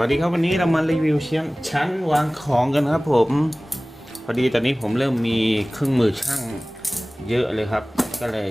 วัสดีครับวันนี้เรามารีวิวเชียงชั้นวางของกันครับผมพอดีตอนนี้ผมเริ่มมีเครื่องมือช่างเยอะเลยครับ ก็เลย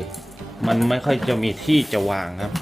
มันไม่ค่อยจะมีที่จะวางครับ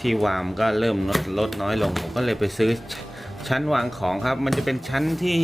ที่วางก็เริ่มลดลดน้อยลงผมก็เลยไปซื้อชชั้นวางของครับ มันจะเป็นชั้นที่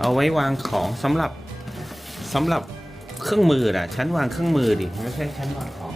เอาไว้วางของสำหรับสำหรับเครื่องมือนะชั้นวางเครื่องมือดิไม่ใช่ชั้นวางของ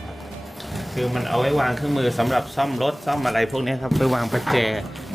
คือมันเอาไว้วางเครื่องมือสำหรับซ่อมรถซ่อมอะไรพวกนี้ครับไปวางประแจ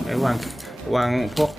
ไว้วางวางพวก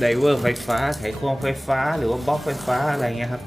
ไดเวอร์ไฟฟ้าไขควงไฟฟ้า หรือว่าบล็อกไฟฟ้าอะไรเงี้ยครับ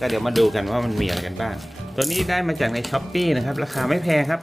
ก็เดี๋ยวมาดูกันว่ามันมีอะไรกันบ้าง ตัวนี้ได้มาจากในช้อปปีนะครับราคาไม่แพงครับ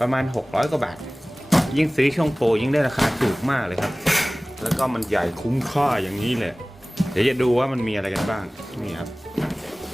ประมาณ 600 กว่าบาท ยิ่งซื้อช่วงโปรยิ่งได้ราคาถูกมากเลยครับ แล้วก็มันใหญ่คุ้มค่าอย่างนี้เลยเดี๋ยวจะดูว่ามันมีอะไรกันบ้างนี่ครับ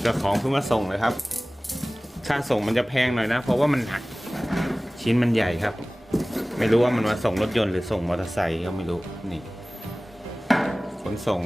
ก็ของเพิ่งมาส่งเลยครับ ค่าส่งมันจะแพงหน่อยนะ เพราะว่ามันหนัก ชิ้นมันใหญ่ครับ ไม่รู้ว่ามันมาส่งรถยนต์หรือส่งมอเตอร์ไซค์ก็ไม่รู้นี่ขนส่ง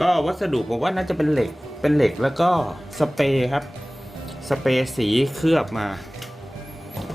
ก็วัสดุผมว่าน่าจะเป็นเหล็กเป็นเหล็กแล้วก็สเปรย์ครับ สเปรย์สีเคลือบมา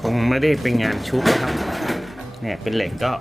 คงไม่ได้เป็นงานชุบนะครับเนี่ยเป็นเหล็กก็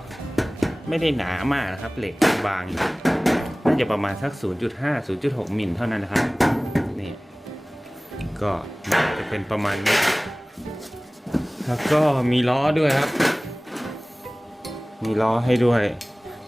ไม่ได้หนามากนะครับ เหล็กบางอยู่น่าจะประมาณสัก 0.5 0.6มิลเท่านั้นนะครับนี่ก็จะเป็นประมาณนี้ แล้วก็มีล้อด้วยครับ มีล้อให้ด้วย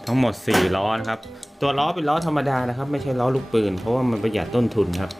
ทั้งหมด 4 ล้อนะครับ ตัวล้อเป็นล้อธรรมดานะครับ ไม่ใช่ล้อลูกปืน เพราะว่ามันประหยัดต้นทุนครับ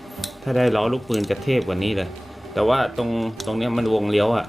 ถ้าได้ล้อลูกปืนจะเทพกว่านี้เลย แต่ว่าตรงตรงเนี้ยมันวงเลี้ยวอะ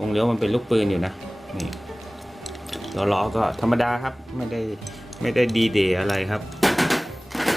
วงเลี้ยวมันเป็นลูกปืนอยู่นะนี่ตัวล้อก็ธรรมดาครับไม่ได้ไม่ได้ดีเดย์อะไรครับ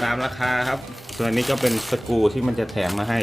ตามราคาครับ ส่วนนี้ก็เป็นสกูที่มันจะแถมมาให้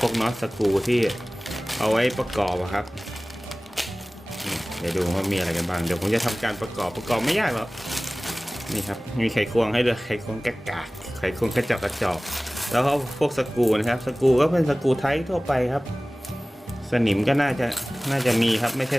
พวกน็อตสกูที่เอาไว้ประกอบครับ เดี๋ยวดูว่ามีอะไรกันบ้าง เดี๋ยวผมจะทำการประกอบประกอบไม่ยากหรอกนี่ครับ มีไขควงให้ด้วยไขควงกะกากไขควงกระจอกกระจอก แล้วก็พวกสกูนะครับ สกูก็เป็นสกูไทป์ทั่วไปครับ สนิมก็น่าจะน่าจะมีครับ ไม่ใช่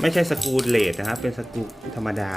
ไม่ใช่สกูเลดนะครับ เป็นสกูธรรมดา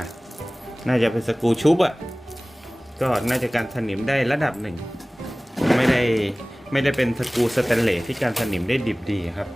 น่าจะเป็นสกูชุบอะ่ะ ก็น่าจะการสนิมได้ระดับหนึ่ง ไม่ได้ไม่ได้เป็นสกูสแตนเลสที่การสนิมได้ดิบดีครับ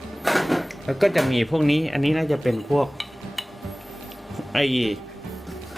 แล้วก็จะมีพวกนี้ อันนี้น่าจะเป็นพวก ไอ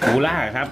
หูลากครับ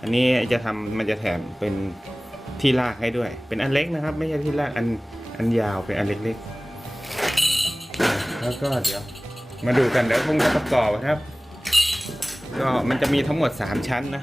อันนี้จะทำมันจะแถมเป็นที่ลากให้ด้วย เป็นอันเล็กนะครับ ไม่ใช่ที่ลากอันอันยาวเป็นอันเล็กๆ แล้วก็เดี๋ยวมาดูกันเดี๋ยวคงจะประกอบนะครับ ก็มันจะมีทั้งหมด 3 ชั้นนะ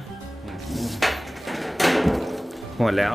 หมดแล้ว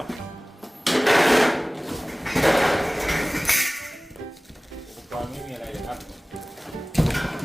อุปกรณ์ไม่มีอะไรเลยครับ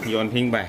โยนทิ้งไป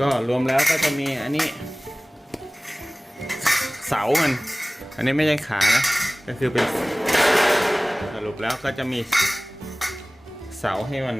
ก็รวมแล้วก็จะมีอันนี้ เสามัน อันนี้ไม่ใช่ขานะ ก็คือเป็นสรุปแล้วก็จะมีเสาให้มัน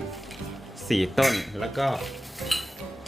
สี่ต้นแล้วก็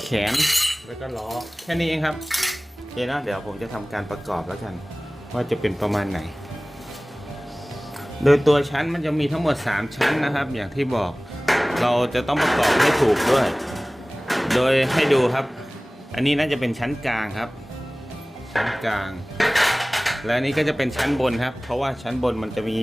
แขนแล้วก็ล้อแค่นี้เองครับโอเคนะเดี๋ยวผมจะทำการประกอบแล้วกัน ว่าจะเป็นประมาณไหน โดยตัวชั้นมันจะมีทั้งหมด 3 ชั้นนะครับ อย่างที่บอกเราจะต้องประกอบให้ถูกด้วย โดยให้ดูครับ อันนี้น่าจะเป็นชั้นกลางครับ ชั้นกลาง และอันนี้ก็จะเป็นชั้นบนครับ เพราะว่าชั้นบนมันจะมี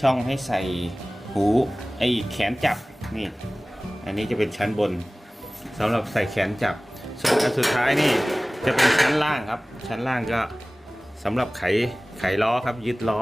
ช่องให้ใส่หูไอ้แขนจับนี่ อันนี้จะเป็นชั้นบนสำหรับใส่แขนจับ ส่วนอันสุดท้ายนี่จะเป็นชั้นล่างครับ ชั้นล่างก็สำหรับไขไขล้อครับ ยึดล้อ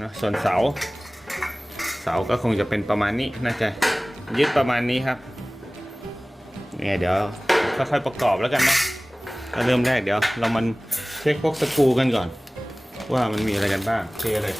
นะส่วนเสา เสาก็คงจะเป็นประมาณนี้น่าจะยึดประมาณนี้ครับเนี่ยเดี๋ยว ค่อยๆประกอบแล้วกันนะก็เริ่มแรกเดี๋ยว เรามันเช็คพวกสกรูกันก่อน ว่ามันมีอะไรกันบ้างเทเลย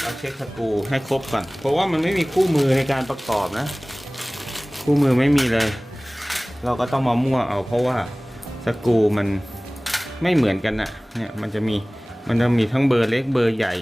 เราเช็คสกรูให้ครบก่อน เพราะว่ามันไม่มีคู่มือในการประกอบนะ คู่มือไม่มีเลย เราก็ต้องมามั่วเอา เพราะว่าสกรูมันไม่เหมือนกันนะเนี่ยมันจะมีมันจะมีทั้งเบอร์เล็กเบอร์ใหญ่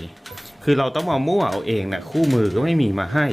คือเราต้องมามั่วเอาเองนะคู่มือก็ไม่มีมาให้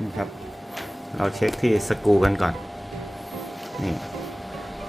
นี่ครับ เราเช็คที่สกรูกันก่อน นี่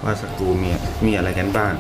ว่าสกรูมีมีอะไรกันบ้าง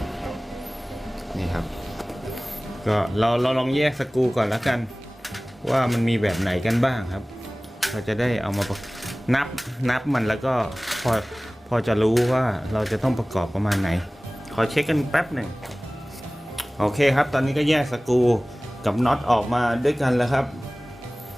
นี่ครับ ก็เราเราลองแยกสกรูก่อนแล้วกัน ว่ามันมีแบบไหนกันบ้างครับ เราจะได้เอามาประนับนับมันแล้วก็พอพอจะรู้ว่าเราจะต้องประกอบประมาณไหน ขอเช็คกันแป๊บหนึ่งโอเคครับ ตอนนี้ก็แยกสกรูกับน็อตออกมาด้วยกันแล้วครับ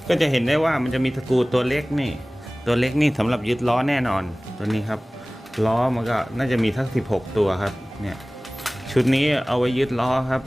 ก็จะเห็นได้ว่ามันจะมีสกรูตัวเล็กนี่ ตัวเล็กนี่สำหรับยึดล้อแน่นอนตัวนี้ครับ ล้อมันก็น่าจะมีทั้ง 16 ตัวครับเนี่ยชุดนี้เอาไว้ยึดล้อครับ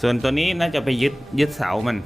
ส่วนตัวนี้น่าจะไปยึดยึดเสามัน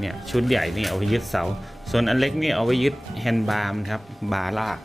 เนี่ยชุดใหญ่นี่เอาไว้ยึดเสา ส่วนอันเล็กนี่เอาไว้ยึดแฮนด์บาร์มนครับบาร์ลาก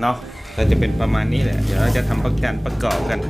เนาะก็จะเป็นประมาณนี้แหละเดี๋ยวเราจะทำประกันประกอบกัน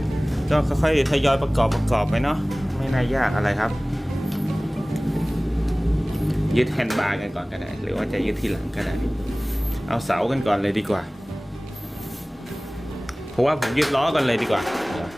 ก็ค่อยๆทยอยประกอบประกอบไปเนาะไม่น่ายากอะไรครับ ยึดแฮนด์บาร์กันก่อนก็ได้ หรือว่าจะยึดทีหลังก็ได้ เอาเสากันก่อนเลยดีกว่า เพราะว่าผมยึดล้อกันเลยดีกว่าเดี๋ยว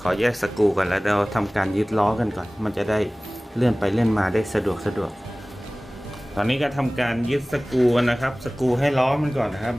ขอแยกสกรูก่อนแล้วเราทำการยึดล้อกันก่อน มันจะได้เลื่อนไปเลื่อนมาได้สะดวกสะดวก ตอนนี้ก็ทำการยึดสกรูกันนะครับ สกรูให้ล้อมันก่อนนะครับ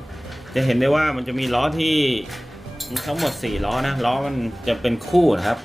จะเห็นได้ว่ามันจะมีล้อที่มีทั้งหมด 4 ล้อนะล้อมันจะเป็นคู่นะครับ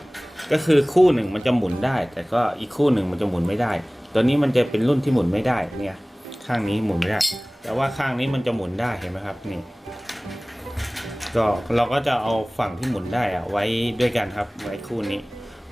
ก็คือคู่หนึ่งมันจะหมุนได้ แต่ก็อีกคู่หนึ่งมันจะหมุนไม่ได้ ตัวนี้มันจะเป็นรุ่นที่หมุนไม่ได้เนี่ยข้างนี้หมุนไม่ได้ แต่ว่าข้างนี้มันจะหมุนได้เห็นไหมครับนี่ ก็เราก็จะเอาฝั่งที่หมุนได้อะไว้ด้วยกันครับไว้คู่นี้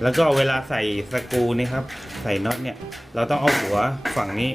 แล้วก็เวลาใส่สกรูนี่ครับ ใส่น็อตเนี่ยเราต้องเอาหัวฝั่งนี้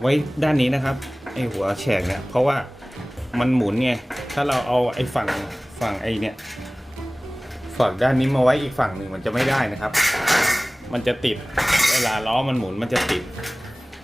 ไว้ด้านนี้นะครับไอหัวแฉกเนี่ยเพราะว่ามันหมุนไงถ้าเราเอาไอฝั่งฝั่งไอเนี่ยฝั่งด้านนี้มาไว้อีกฝั่งหนึ่งมันจะไม่ได้นะครับ มันจะติดเวลาล้อมันหมุนมันจะติด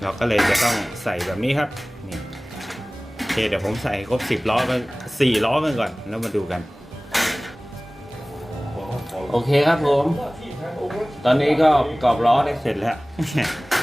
เราก็เลยจะต้องใส่แบบนี้ครับนี่โอเคเดี๋ยวผมใส่ครบสิบล้อกัน สี่ล้อกันก่อน แล้วมาดูกัน โอเคครับผม ตอนนี้ก็ประกอบล้อได้เสร็จแล้ว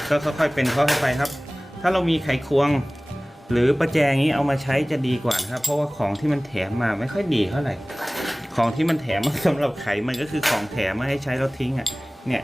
ก็ค่อยๆเป็นค่อยๆไปครับ ถ้าเรามีไขควง หรือประแจอย่างนี้เอามาใช้จะดีกว่านะครับ เพราะว่าของที่มันแถมมาไม่ค่อยดีเท่าไหร่ ของที่มันแถมมาสำหรับไขมันก็คือของแถมมาให้ใช้แล้วทิ้งอะ เนี่ย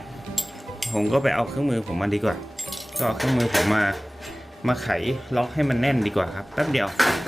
ผมก็ไปเอาเครื่องมือผมมาดีกว่า ก็เอาเครื่องมือผมมามาไขล็อกให้มันแน่นดีกว่าครับแป๊บเดียวนี่ค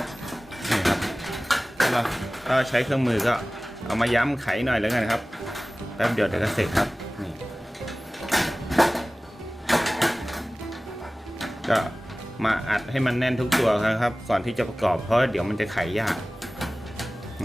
รับถ้า เราถ้าใช้เครื่องมือก็เอามาย้ำไขหน่อยแล้วกันครับแป๊บเดียวเดี๋ยวก็เสร็จครับนี่ก็มาอัดให้มันแน่นทุกตัวครับ ก่อนที่จะประกอบเพราะเดี๋ยวมันจะไขยาก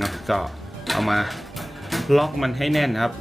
นะก็เอามาล็อกมันให้แน่นครับ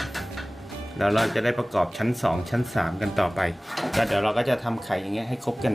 แล้วเราจะได้ประกอบชั้น 2 ชั้น 3 กันต่อไปก็เดี๋ยวเราก็จะทำไขอย่างเงี้ยให้ครบกัน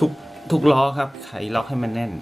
ทุกทุกล้อครับ ไขล็อกให้มันแน่น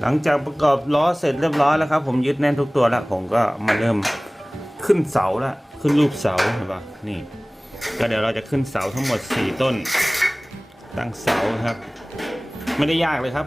หลังจากประกอบล้อเสร็จเรียบร้อยแล้วครับ ผมยึดแน่นทุกตัวแล้ว ผมก็มาเริ่มขึ้นเสาแล้วขึ้นรูปเสาเห็นปะนี่ ก็เดี๋ยวเราจะขึ้นเสาทั้งหมด 4 ต้น ตั้งเสาครับ ไม่ได้ยากเลยครับ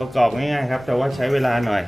ประกอบง่ายๆครับ แต่ว่าใช้เวลาหน่อย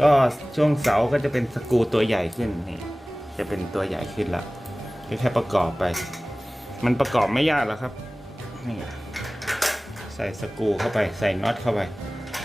ก็ช่วงเสาก็จะเป็นสกูตัวใหญ่ขึ้นนี่ จะเป็นตัวใหญ่ขึ้นละก็แค่ประกอบไป มันประกอบไม่ยากหรอกครับนี่ใส่สกูเข้าไปใส่น็อตเข้าไป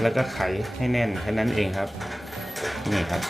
แล้วก็ไขให้แน่นแค่นั้นเองครับ นี่ครับ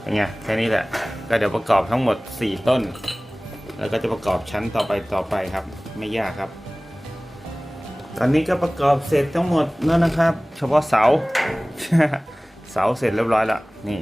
เป็นไงแค่นี้แหละ ก็เดี๋ยวประกอบทั้งหมด 4 ต้น แล้วก็จะประกอบชั้นต่อไปต่อไปครับ ไม่ยากครับ ตอนนี้ก็ประกอบเสร็จทั้งหมดแล้วนะครับ เฉพาะเสา เสาเสร็จเรียบร้อยแล้วนี่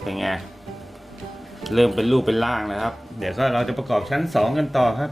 เป็นไงเริ่มเป็นรูปเป็นร่างแล้วครับ เดี๋ยวก็เราจะประกอบชั้น 2 กันต่อครับ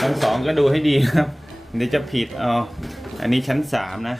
ชั้น 2 ก็ดูให้ดีครับ เดี๋ยวจะผิดเอา อันนี้ชั้น3นะ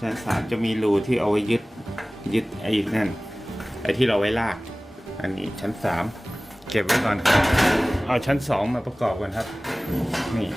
ชั้น3จะมีรูที่เอาไว้ยึดยึดไอ้นั่นไอ้ที่เราไว้ลาก อันนี้ชั้น3เก็บไว้ก่อนครับเอาชั้น2มาประกอบกันครับ นี่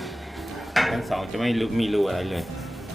ชั้นสองจะไม่รูมีรูอะไรเลย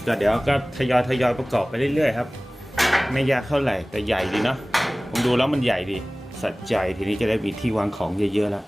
ก็เดี๋ยวก็ทยอยทยอยประกอบไปเรื่อยๆครับ ไม่ยากเท่าไหร่แต่ใหญ่ดีเนาะผมดูแล้วมันใหญ่ดีสัจใจทีนี้จะได้มีที่วางของเยอะๆแล้ว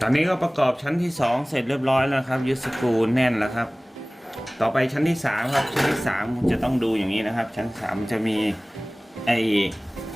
ตอนนี้ก็ประกอบชั้นที่ 2 เสร็จเรียบร้อยแล้วครับยึดสกรูแน่นแล้วครับ ต่อไปชั้นที่3ครับชั้นที่3จะต้องดูอย่างนี้นะครับ ชั้น3จะมีไอ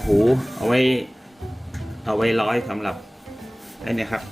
หูเอาไว้เอาไว้ร้อยสำหรับไอเนี่ยครับ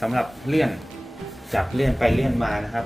สำหรับเลื่อนจับเลื่อนไปเลื่อนมานะครับ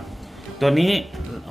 ตัวนี้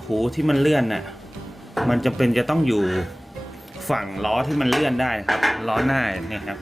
หูที่มันเลื่อนน่ะมันจะเป็นจะต้องอยู่ฝั่งล้อที่มันเลื่อนได้นะครับล้อหน้าเนี่ยครับ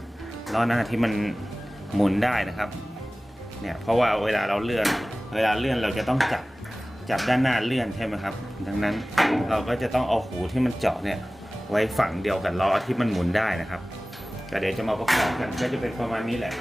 ล้อหน้าที่มันหมุนได้นะครับเนี่ยเพราะว่าเวลาเราเลื่อน เวลาเลื่อนเราจะต้องจับ จับด้านหน้าเลื่อนใช่ไหมครับ ดังนั้นเราก็จะต้องเอาหูที่มันเจาะเนี่ยไว้ฝั่งเดียวกับล้อที่มันหมุนได้นะครับก็เดี๋ยวจะมาประกอบกันก็จะเป็นประมาณนี้แหละ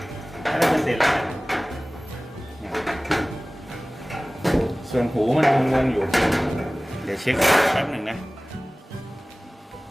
ถ้าจะเสร็จแล้วเนี่ยส่วนหูมันงงๆอยู่ เดี๋ยวเช็คแป๊บหนึ่งนะ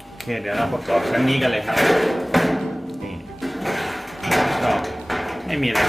โอเคเดี๋ยวเราประกอบชั้นนี้กันเลยครับนี่ก็ไม่มีอะไร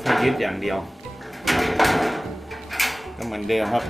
แค่ยึดอย่างเดียว เหมือนเดิมครับ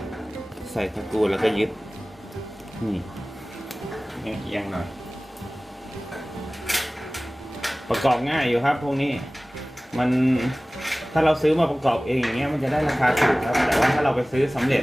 ใส่ตะกูแล้วก็ยึดนี่เอียงหน่อย ประกอบง่ายอยู่ครับ พวกนี้ มันถ้าเราซื้อมาประกอบเองอย่างเงี้ยมันจะได้ราคาถูกครับ แต่ว่าถ้าเราไปซื้อสำเร็จ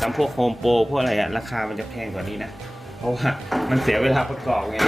ตามพวกโฮมโปรพวกอะไรอะราคามันจะแพงกว่านี้นะ เพราะว่ามันเสียเวลาประกอบไง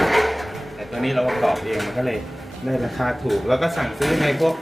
แต่ตัวนี้เราประกอบเองมันก็เลยได้ราคาถูก แล้วก็สั่งซื้อในพวก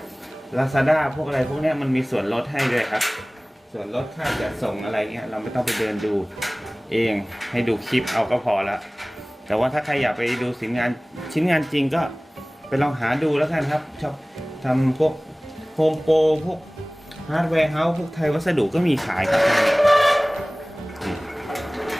Lazada พวกอะไรพวกเนี้ยมันมีส่วนลดให้ด้วยครับ ส่วนลดค่าจัดส่งอะไรเงี้ยเราไม่ต้องไปเดินดูเองให้ดูคลิปเอาก็พอละแต่ว่าถ้าใครอยากไปดูสินงานชิ้นงานจริงก็ไปลองหาดูแล้วกันครับ ชอบทำพวกโฮมโปรพวกฮาร์ดแวร์เฮาส์พวกไทยวัสดุก็มีขายครับ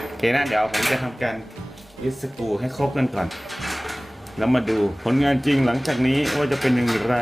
โอเคนะเดี๋ยวผมจะทำการยึดสกูให้ครบกันก่อน แล้วมาดูผลงานจริงหลังจากนี้ว่าจะเป็นอย่างไร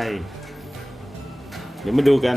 เดี๋ยวมาดูกัน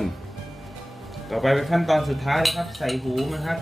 ต่อไปเป็นขั้นตอนสุดท้ายนะครับ ใส่หูมันครับ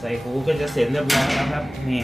ใส่หูก็จะเสร็จเรียบร้อยแล้วครับนี่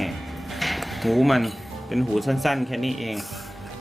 หูมันเป็นหูสั้นๆ แค่นี้เอง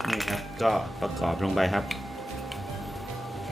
นี่ครับก็ประกอบลงไปครับ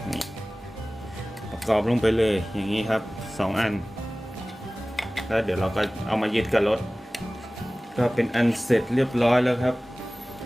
นี่ประกอบลงไปเลยอย่างนี้ครับสองอัน แล้วเดี๋ยวเราก็เอามายึดกับรถ ก็เป็นอันเสร็จเรียบร้อยแล้วครับ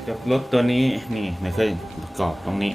กับรถตัวนี้นี่ในเครื่อประกอบตรงนี้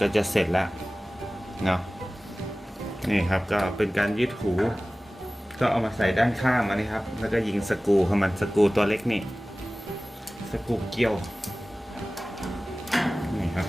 ก็จะเสร็จแล้วเนาะ นี่ครับก็เป็นการยืดหู ก็เอามาใส่ด้านข้างมานี่ครับ แล้วก็ยิงสกูเข้ามันสกูตัวเล็กนี่สกูเกี่ยวนี่ครับ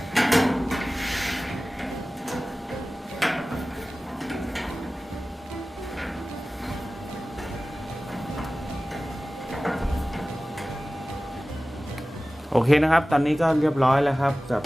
โอเคนะครับ ตอนนี้ก็เรียบร้อยแล้วครับ กับ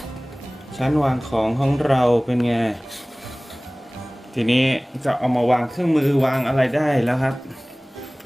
ชั้นวางของของเราเป็นไง ทีนี้ก็เอามาวางเครื่องมือวางอะไรได้แล้วครับ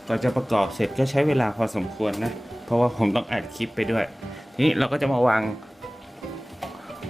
ก่อนจะประกอบเสร็จก็ใช้เวลาพอสมควรนะ เพราะว่าผมต้องอัดคลิปไปด้วย ทีนี้เราก็จะมาวาง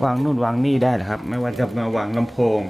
วางนู่นวางนี่ได้นะครับ ไม่ว่าจะมาวางลำโพง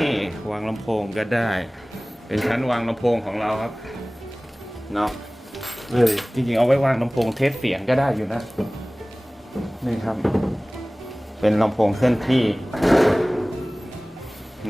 นี่วางลำโพงก็ได้ เป็นชั้นวางลำโพงของเราครับเนาะเออจริงๆเอาไว้วางลำโพงเทสเสียงก็ได้อยู่นะนี่ครับ เป็นลำโพงเคลื่อนที่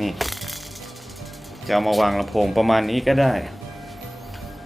นี่จะเอามาวางลำโพงประมาณนี้ก็ได้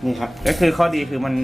นี่ครับ ก็คือข้อดีคือมัน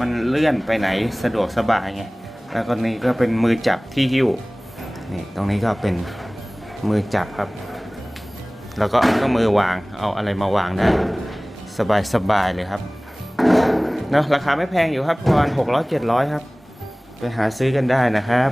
มันเลื่อนไปไหนสะดวกสบายไง แล้วก็นี่ก็เป็นมือจับที่หิ้ว นี่ตรงนี้ก็เป็นมือจับครับ แล้วก็เอาเครื่องมือวางเอาอะไรมาวางได้ สบายสบายเลยครับเนอะราคาไม่แพงอยู่ครับประมาณหกร้อยเจ็ดร้อยครับ ไปหาซื้อกันได้นะครับ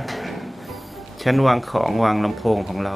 ชั้นวางของวางลำโพงของเรา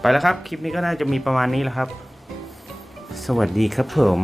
ไปแล้วครับ คลิปนี้ก็น่าจะมีประมาณนี้แล้วครับ สวัสดีครับผม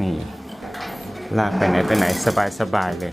นี่ ลากไปไหนไปไหนสบายสบายๆเลย